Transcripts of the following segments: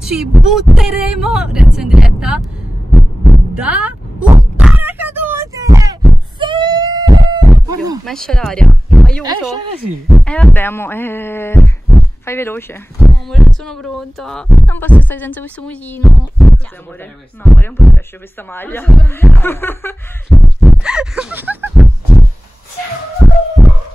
ci butteremo, reazione diretta, da un paracadute! Sì! Oddio, ma esce l'aria, aiuto! Eh, sì. Eh vabbè, amo, eh... fai veloce. No, amore, non sono pronta. Non posso stare senza questo musino. Cos'è, amore? No, amore, non posso lasciare questa maglia.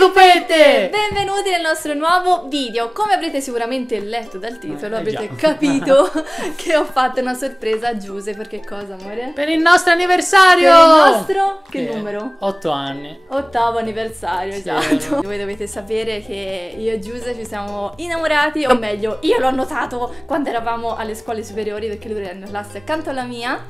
lupette! Benvenuti nel nostro nuovo video. Come avrete sicuramente letto dal titolo, Eh, avete già. capito che ho fatto una sorpresa a Giuse. Per che cosa, amore? Per il nostro anniversario! Per il nostro... Che Che numero? 8 anni. Ottavo anniversario, Sì, esatto. Voi dovete sapere che io e Giuse ci siamo innamorati, o meglio, io l'ho notato quando eravamo alle scuole superiori perché lui era in classe accanto alla mia.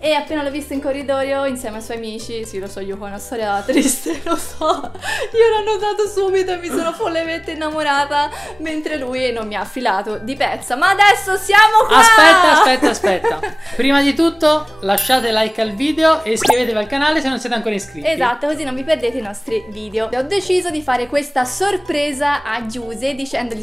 E appena l'ho visto in corridoio insieme ai suoi amici, sì lo so, io ho una storia triste, lo so, io l'ho notato subito e mi sono follemente innamorata mentre lui non mi ha affilato di pezza. Ma adesso siamo qua! Aspetta, aspetta, aspetta. Prima di tutto, lasciate like al video e iscrivetevi al canale se non siete ancora iscritti. Esatto, così non vi perdete i nostri video. Ho deciso di fare questa sorpresa a Giuse dicendogli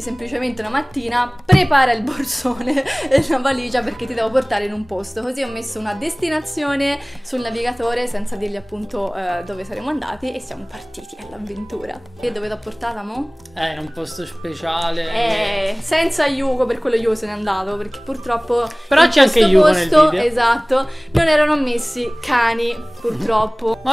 semplicemente una mattina prepara il borsone e la valigia perché ti devo portare in un posto. Così ho messo una destinazione sul navigatore senza dirgli appunto eh, dove saremmo andati e siamo partiti all'avventura. E dove t'ho portata, mo? Eh, in un posto speciale. Eh, senza Yugo, per quello Yugo se n'è andato perché purtroppo Però in c'è anche nel posto, video. esatto, non erano ammessi cani, purtroppo. Ma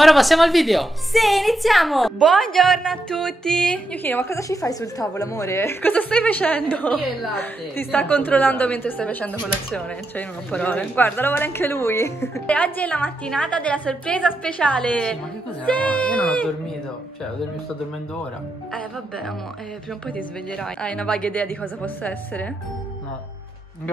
ora passiamo al video. Sì, iniziamo! Buongiorno a tutti! Yukino, ma cosa ci fai sul tavolo, amore? Cosa stai facendo? il latte. Ti sta controllando mentre stai facendo colazione, cioè io non ho parole. Guarda, lo vuole anche lui. E oggi è la mattinata della sorpresa speciale. Ma che cos'è? Sì! Io non ho dormito. Cioè, ho dormito, sto dormendo ora. Eh, vabbè, amo, eh, prima o poi ti sveglierai. Hai una vaga idea di cosa possa essere? No. Anche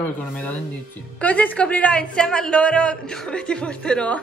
perché non mi dato indizi. Così scoprirai insieme a loro dove ti porterò.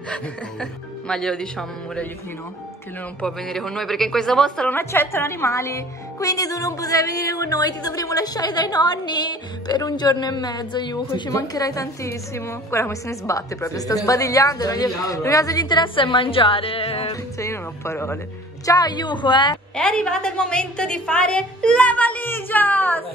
Ma glielo diciamo, amore, Yukino, che lui non può venire con noi perché in questo posto non accettano animali. Quindi tu non potrai venire con noi, ti dovremo lasciare dai nonni per un giorno e mezzo, Yuko. Ci mancherai tantissimo. Guarda come se ne sbatte proprio, sta sbadigliando. L'unica cosa che gli interessa è mangiare. Cioè, io non ho parole. Ciao, Yuko, eh. È arrivato il momento di fare la valigia!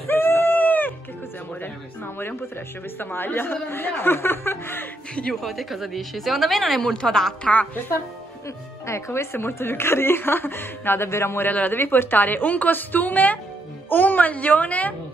Sì! Che cos'è, amore? No, amore, è un po' trash questa maglia. Yuko, te cosa dici? Secondo me non è molto adatta. Questa? Ecco, questa è molto più carina. No, davvero amore, allora devi portare un costume, un maglione Mm.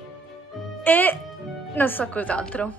e non so cos'altro.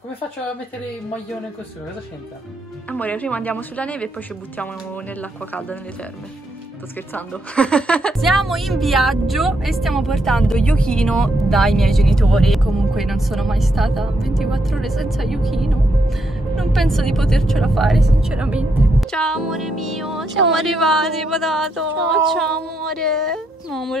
Come faccio a mettere il maglione in costume? Cosa c'entra? Amore, prima andiamo sulla neve e poi ci buttiamo nell'acqua calda nelle terme. Sto scherzando. Siamo in viaggio e stiamo portando Yukino dai miei genitori. Comunque non sono mai stata 24 ore senza Yukino. Non penso di potercela fare, sinceramente. Ciao amore mio, siamo arrivati, patato. Ciao. amore. No, amore,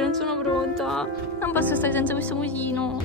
non sono pronta. Non posso stare senza questo musino.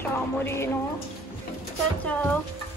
Ciao amorino. Ciao ciao.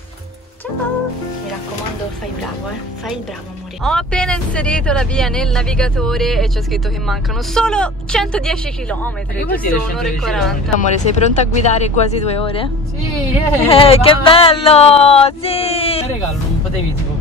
Ciao. Mi raccomando, fai il bravo, eh. Fai il bravo, amore. Ho appena inserito la via nel navigatore e c'è scritto che mancano solo 110 km. Che Che vuol dire sono ore e 110 40. Amore, sei pronta a guidare quasi due ore? Sì, Eh, che bello! Sì! Ma regalo, non potevi tipo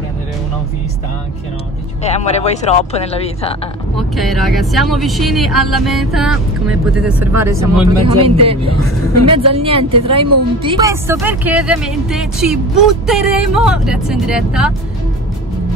Eh, amore, vuoi troppo nella vita. eh. Ok, raga, siamo vicini alla meta. Come potete osservare, siamo, Siamo in mezzo praticamente in mezzo al niente tra i monti. Questo perché ovviamente ci butteremo, reazione diretta,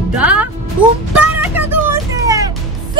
da un paracadute! Sì!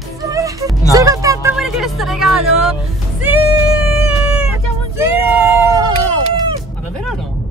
Sì! No. Sei contenta pure di questo regalo? Sì! Facciamo un giro! Ma davvero o no?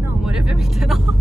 No, amore, ovviamente no.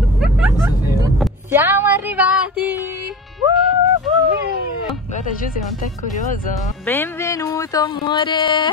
Non sapevo. Siamo arrivati! Woohoo! Guarda Giuse quanto è curioso! Benvenuto amore!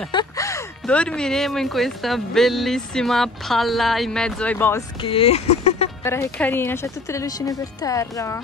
Dormiremo in questa bellissima palla in mezzo ai boschi. Guarda che carina, c'è tutte le lucine per terra.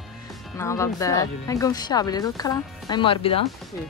No, È vabbè, gonfiabile. è gonfiabile, toccala. È morbida? Sì.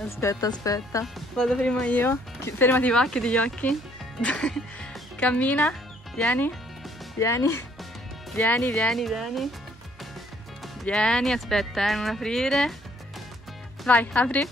Aspetta, aspetta. Vado prima io. Fermati va, chiudi gli occhi. Cammina. Vieni. Vieni. Vieni, vieni, vieni. Vieni, aspetta, eh, non aprire. Vai, apri.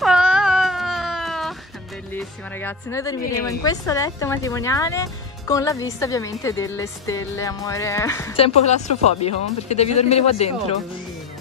Oh! È bellissimo, ragazzi. Noi dormiremo Sì. in questo letto matrimoniale con la vista ovviamente delle stelle, amore. Sei un po' claustrofobico perché devi dormire qua dentro.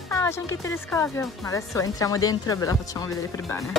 Ah, c'è anche il telescopio. Ma adesso entriamo dentro e ve la facciamo vedere per bene.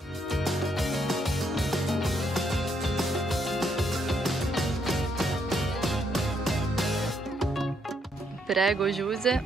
Prego, Giuse.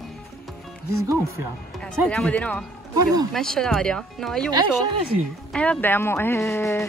Si sgonfia. Eh, speriamo di no. Guarda. Oddio, Ma esce l'aria? No, aiuto. Eh, sì. Eh vabbè, amo, eh...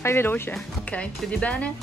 fai veloce. Ok, chiudi bene.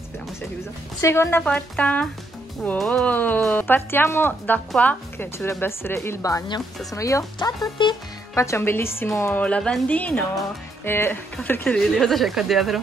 Speriamo sia chiusa. Seconda porta. Wow. Partiamo da qua, che ci dovrebbe essere il bagno. Questo sono io. Ciao a tutti. Qua c'è un bellissimo lavandino. E... Perché ridi? Cosa c'è qua dietro?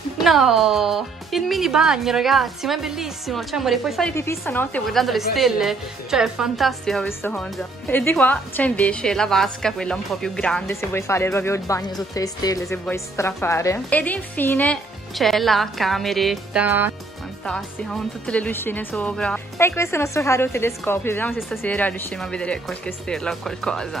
No! Il mini bagno, ragazzi, ma è bellissimo. Cioè, amore, puoi fare pipì stanotte guardando le stelle. Cioè, è fantastica questa cosa. E di qua c'è invece la vasca, quella un po' più grande, se vuoi fare proprio il bagno sotto le stelle, se vuoi strafare. Ed infine c'è la cameretta. Fantastica, con tutte le lucine sopra. E questo è il nostro caro telescopio. Vediamo se stasera riusciamo a vedere qualche stella o qualcosa.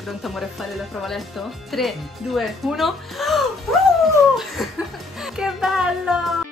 Pronto amore a fare la prova letto? 3, 2, 1. che bello!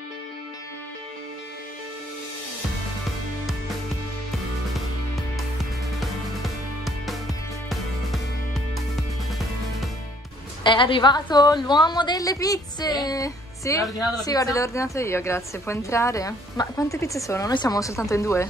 È arrivato l'uomo delle pizze! Sì? Sì, guarda, l'ho ordinato io, grazie. Può entrare? Ma quante pizze sono? Noi siamo soltanto in due.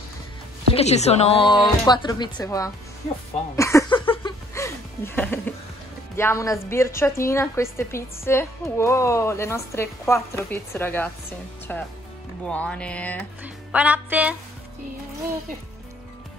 Perché ci sono eh. quattro pizze qua. Io ho fame. Diamo una sbirciatina a queste pizze. Wow, le nostre quattro pizze, ragazzi. Cioè, buone. Buonanotte!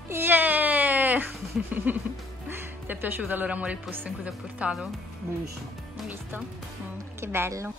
Yeah! ti è piaciuto allora, amore, il posto in cui ti ho portato? Bellissimo. Hai visto? Mm, che bello.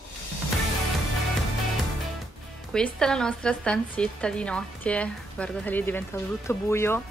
Questa è la nostra stanzetta di notte. Guardate lì è diventato tutto buio.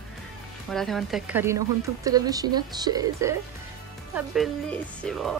Guardate quanto è carino con tutte le lucine accese. È bellissimo.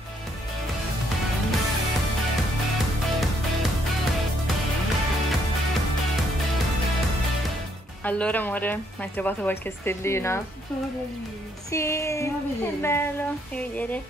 Allora amore, hai trovato qualche stellina? Sì, che vedere. bello. Vuoi vedere?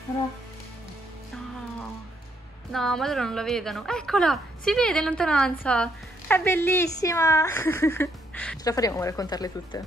No. Ma loro non la vedono. Eccola, si vede in lontananza. È bellissima. Ce la faremo a raccontarle tutte.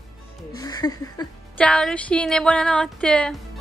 Ciao Lucine, buonanotte.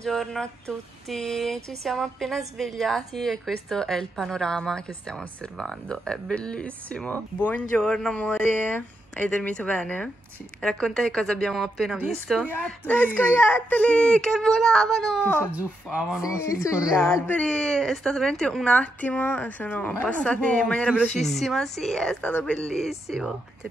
Buongiorno a tutti, ci siamo appena svegliati e questo è il panorama che stiamo osservando, è bellissimo. Buongiorno amore, hai dormito bene? Sì. Racconta che cosa abbiamo appena Due visto. scoiattoli! Due scoiattoli Sì. che Che volavano! si azzuffavano, si Sì, sugli rincorrevano. alberi, è stato veramente un attimo, sono Ma passati in maniera velocissima, sì, è stato bellissimo. Ti è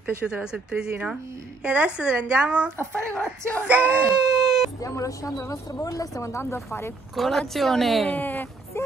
piaciuta la sorpresina? E adesso dove andiamo? A fare colazione! Sì! Stiamo lasciando la nostra bolla e stiamo andando a fare Colazione. Sì!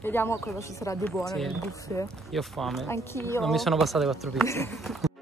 Vediamo cosa ci sarà di buono Sì. nel buffet. Io ho fame. Anch'io. Non mi sono passate quattro pizze.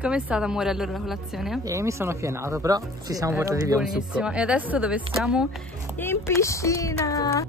Com'è stata amore allora la colazione? e mi sono pienato, però ci Sì, siamo era portati via un succo. E adesso dove siamo? In piscina!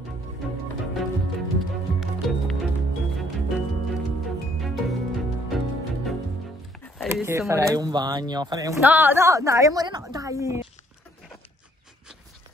Visto farei amore? un bagno, farei un No, no, dai amore, no, dai!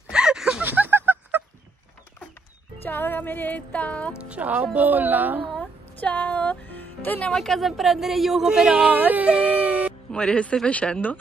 Ciao cameretta! Ciao, bolla. Ciao! Torniamo a casa a prendere Yuko però! Sì! Amore, che stai facendo?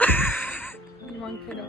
Mi mancherò.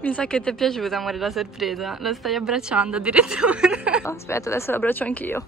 Mi sa che ti è piaciuta, amore, la sorpresa. La stai abbracciando addirittura. Aspetta, adesso l'abbraccio anch'io.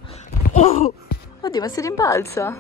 Oh! Oddio, ma si rimbalza.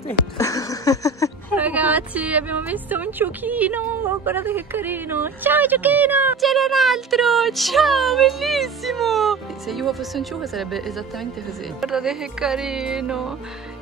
Detto. Ragazzi, abbiamo visto un ciuchino. Guardate che carino. Ciao, ciuchino! C'era un altro. Ciao, bellissimo. Se io fossi un ciuco sarebbe esattamente così. Guardate che carino.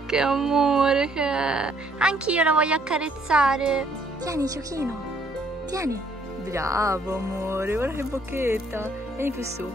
Che amore che è. Anch'io lo voglio accarezzare. Tieni, ciuchino. Tieni. Bravo, amore. Guarda che bocchetta. Vieni più su.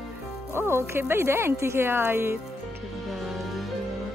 Oh, che bei denti che hai. Che bello.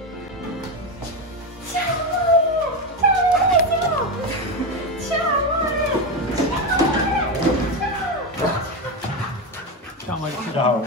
Ciao Ciao Maria. Ciao.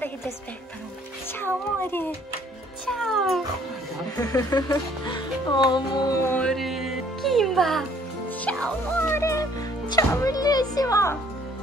amore. Ciao amore. Ciao. Oh, amore. Kimba. Ciao amore. Ciao bellissimo.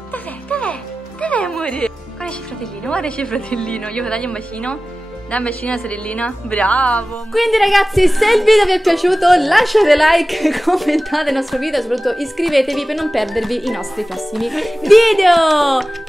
Dov'è? Dov'è? Dov'è amore? Guarda il fratellino, guarda il fratellino. Io dagli un bacino. Dai un bacino sorellina. Bravo. Quindi ragazzi, se il video vi è piaciuto lasciate like, commentate il nostro video e soprattutto iscrivetevi per non perdervi i nostri prossimi video.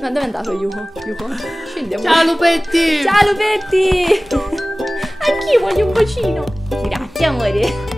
Ma dove è andato Yuko? Yuko? Scendiamo. Ciao lupetti! Ciao lupetti! Anch'io voglio un bacino. Grazie amore.